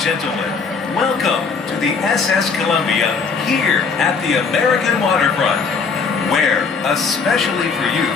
Gentlemen, welcome to the SS Columbia here at the American waterfront, where, especially for you,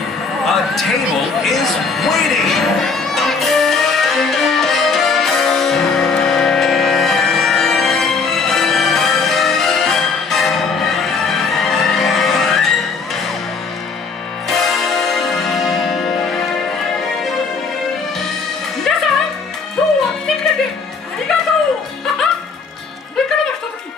a table is waiting.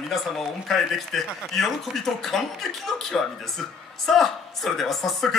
皆様をお迎えできて喜びと感激の極みです。さあそれでは早速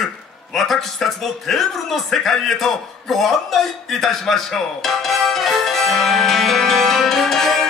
私たちのテーブルの世界へとご案内いたしましょう。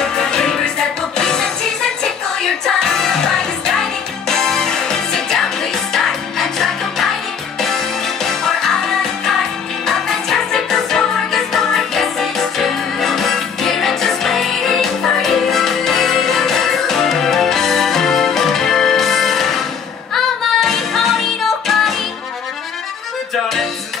done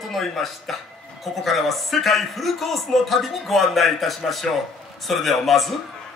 整いました。ここからは世界フルコースの旅にご案内いたしましょう。それではまず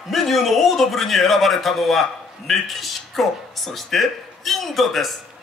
メニューのオードブルに選ばれたのはメキシコそしてインドです。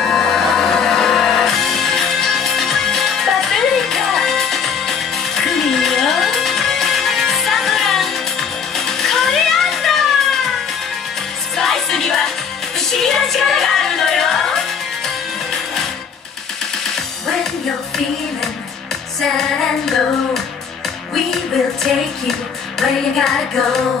Where you gotta go.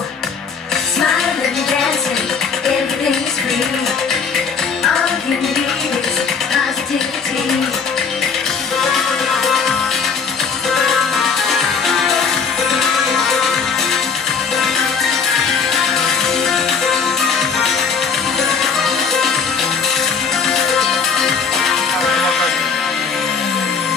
Smiling and dancing,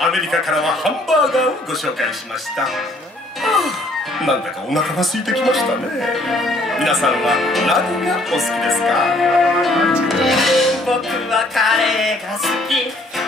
アメリカからはハンバーガーをご紹介しました、はあ、なんだかお腹が空いてきましたね。皆さんは何がお好きですか？僕はカレーが好き。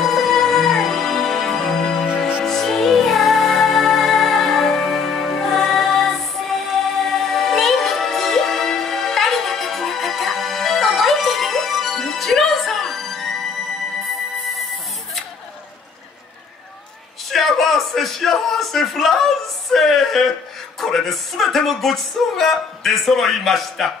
のごちそうが出揃いました。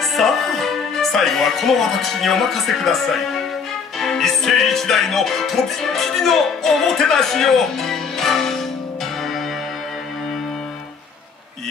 さあ最後はこの私にお任せください。一世一代のとびっきりのおもてなしを。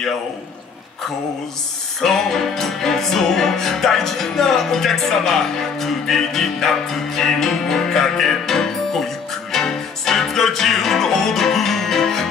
ようこそどうぞ。大事なお客様首にナプキンをかけてごゆっくり。スープの自由のオー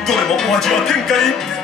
どれもお味は天下一品。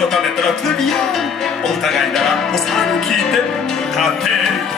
のためたらお互いならおさん聞いて立て。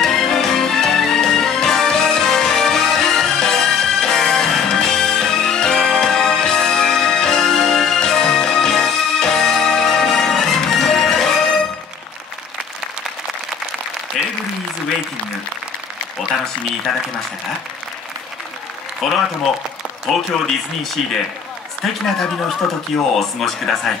東京ディズニーシーで素敵な旅のひとときをお過ごしください。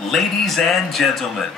Ladies and gentlemen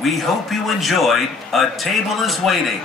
We hope you enjoyed A Table is Waiting.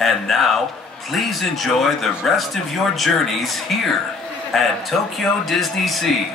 And now please enjoy the rest of your journeys here at Tokyo Disney Sea.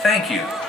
Thank you.